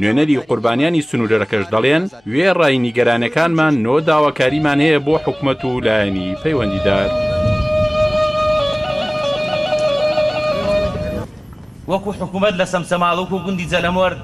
نوێنەری قوربانیانی سنوورەکەش دەڵێن، وێڕای نیگەرانیەکانمان نۆ داواکاریمان هەیە بۆ حکومەت و لایەنی پەیوەندیدار. وەکو حکومەت لە سەمسەماڵوک و گوندی جەلەمۆرد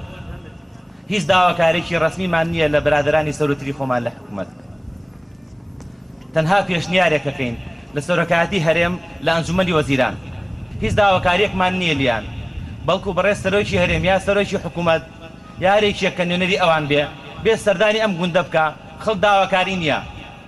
هیچ داواکاریەکی ڕەسمیمان نییە لە برادەرانی سەروتری خۆمان لە حکومەت. تەنها پێشنیارێک ئەکەین لە سەرۆکایەتی هەرێم لە ئەنجومەنی وەزیران هیچ داواکاریەکمان نیە لیان بەڵکو بەڕێز سەرۆکی هەرێم یا سەرۆکی حکومەت یا هەرێکیەک کە نوێنەری ئەوان بێ بێت سەردانی ئەم گوندە بکا خەڵک داواکاری نیە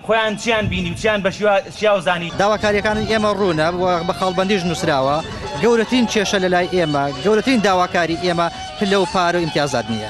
خۆیان چیان بینی و چیان بە شیاو زانی. داواکاریەکانی ئێمە ڕوونە و بە خاڵبەندیش نوسراوە گەورەترین کێشە لەلای ئێمە گەورەترین داواکاری ئێمە پلە و پارە و ئیمتیازات نیە.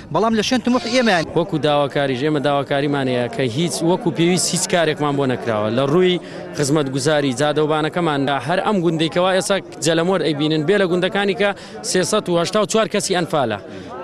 بەڵام لە شوێن تموح ئێمە. وەکو داواکاریش ئێمە داواکاریمان هەیە کە هیچ وەکو پێویست هیچ کارێکمان بۆ نەکراوە لە رووی خزمەتگوزاری جادەوبانەکەمان دا هەر ئەم گوندەی کەوا ئێستا جەلەمۆر ئەیبینن بێ لە گوندەکانی کە سێ سەد و هەشتا و چوار کەسی ئەنفالە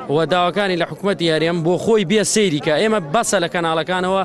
و داواکانی لە حکومەتی هەرێم بۆ خۆی بێ سەیری کە ئێمە بەسە لە کەناڵەکانەوە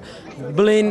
بڵین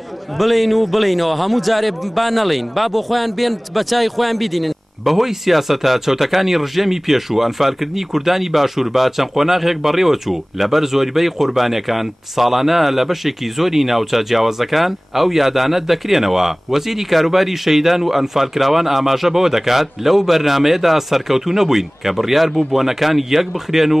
بڵین و بڵینەوە هەموو جارێ با نەڵین با بۆ خۆیان بێن بە چای خۆیان بیدینن. بەهۆی سیاسەتە چەوتەکانی ڕژێمی پێشوو ئەنفالکردنی کوردانی باشوور بە چەند قۆناغێک بەڕێوە چوو، لەبەر زۆربەی قوربانیەکان ساڵانە لە بەشێکی زۆری ناوچە جیاوەزەکان ئەو یادانە دەکرێنەوە. وەزیری کاروباری شەهیدان و ئەنفالکراوان ئاماژە بەوە دەکات، لەو بەرنامەیەدا سەرکەوتوو نەبووین کە بڕیار بوو بۆنەکان یەک بخرێن و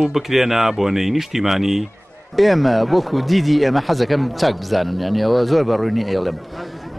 بکرێنە بۆنەی نیشتیمانی، ئێمە وەکو دیدی ئێمە حەزەکەم چاک بزانن یانی ئەوە زۆر بە ڕوونی ئێڵم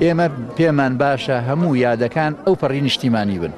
ئێمە پێمان باشە هەموو یادەکان ئەو پەڕی نیشتیمانی بن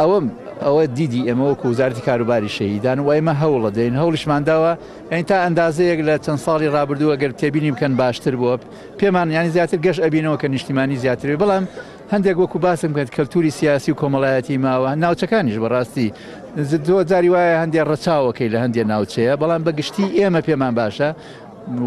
ئەوە ئەوە دیدی ئێمە وەکو وزارتی کاروباری شەهیدان و ئێمە هەوڵە دەین هەوڵیشمان داوە ئەین تا ئەندازەیەک لە چەند ساڵی رابردووە گەر تێبینی بکەن باشتر بووە پێمان یانی زیاتر گەش ئەبینەوە کە نیشتیمانی زیاتری بەڵام هەندێک وەکو باسم کرد کەلتوری سیاسی و کۆمەڵایەتی ماوە ناوچەکانیش بەڕاستی زۆر جاری وایە هەندێک ڕەچاوەکەی لە هەندێک ناوچەیە بەڵام بە گشتی ئێمە پێمان باشە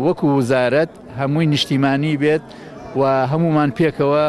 وەکو وزارەت هەمووی نیشتیمانی بێت و هەمومان پێکەوە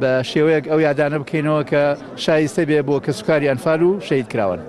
بە شێوەیەک ئەو یادانە بکەینەوە کە شایستە بێ بۆ کەسوکاری ئەنفال و شەید کراوان.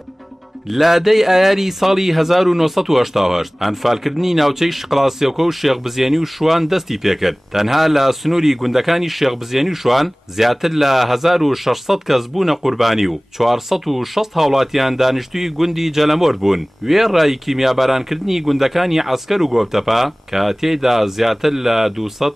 لە دەی ئایاری ساڵی هەزار و نۆ سەد و هەشتا و هەشت ئەنفالکردنی ناوچەی شقلاسیۆکۆ و شێخ بزێنی و شوان دەستی پێکرد، تەنها لە سنووری گوندەکانی شێخ بزێنی و شوان زیاتر لە هەزار و شەش سەد کەس بوونە قوربانی و چوار سەد و شەست هاوڵاتیان دانیشتووی گوندی جەلەمۆر بوون، وێڕای کیمیابارانکردنی گوندەکانی عەسکەر و گۆپتەپە کە تێیدا زیاتر لە دوو سەد